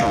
今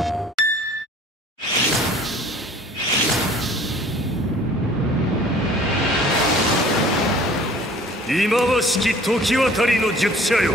ましき時渡りの術者よ。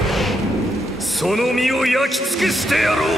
その身を焼き尽くしてやろう。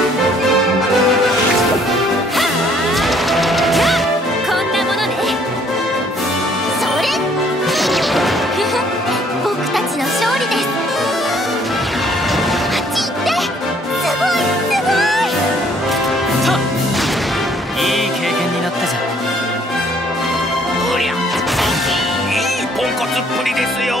っぷりですよ。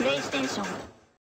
プレイステーション。